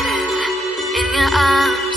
in your arms.